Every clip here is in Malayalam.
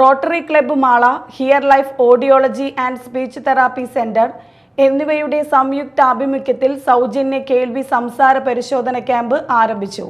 Rotary club Mala Hear Life audiology and speech therapy centre എന്നിവയുടെ സംയുക്ത ആഭിമുഖ്യത്തിൽ സൗജന്യ കേൾവി സംസാര പരിശോധന ക്യാമ്പ് ആരംഭിച്ചു.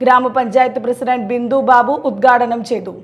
ഗ്രാമപഞ്ചായത്ത് പ്രസിഡന്റ് ബിന്ദു ബാബു ഉദ്ഘാടനം ചെയ്തു.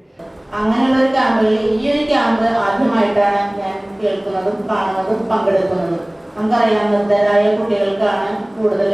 അങ്ങനെയുള്ള ക്യാമ്പിൽ ഈ ഒരു ക്യാമ്പ് ആദ്യമായിട്ടാണ് ഞാൻ കേൾക്കുന്നതും കാണുന്നതും പങ്കെടുക്കുന്നതും. നമുക്കറിയാം നിർദ്ധരായ കുട്ടികൾക്കാണ് കൂടുതൽ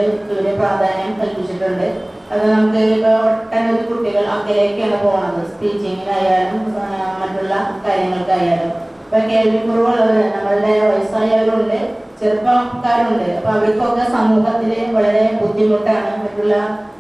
പ്രാധാന്യം കൽപ്പിച്ചിട്ടുണ്ട്. അത് നമുക്ക് ഇപ്പോൾ അക്കരേക്കാണ് പോകുന്നത് സ്പീച്ചിങ്ങിനായാലും മറ്റുള്ള കാര്യങ്ങൾക്കായാലും. ഇപ്പൊ കേൾവിക്കുറവുള്ളവര് നമ്മളുടെ വയസ്സായവരുണ്ട് ചെറുപ്പക്കാരുണ്ട്. അപ്പൊ അവർക്കൊക്കെ സമൂഹത്തിൽ വളരെ ബുദ്ധിമുട്ടാണ് മറ്റുള്ള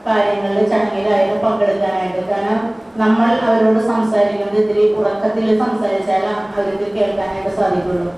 കാര്യങ്ങളിൽ ചടങ്ങിലായാലും പങ്കെടുക്കാനായിട്ട്. കാരണം നമ്മൾ അവരോട് സംസാരിക്കുന്നത് ഇതിൽ ഉറക്കത്തിൽ സംസാരിച്ചാൽ അവർക്ക് കേൾക്കാനായിട്ട് സാധിക്കുള്ളൂ.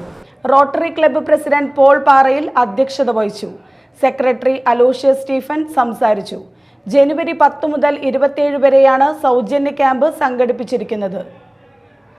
റോട്ടറി ക്ലബ്ബ് പ്രസിഡന്റ് പോൾ പാറയിൽ അധ്യക്ഷത വഹിച്ചു. സെക്രട്ടറി അലോഷ്യസ് സ്റ്റീഫൻ സംസാരിച്ചു. ജനുവരി പത്ത് മുതൽ ഇരുപത്തിയേഴ് വരെയാണ് സൗജന്യ ക്യാമ്പ് സംഘടിപ്പിച്ചിരിക്കുന്നത്.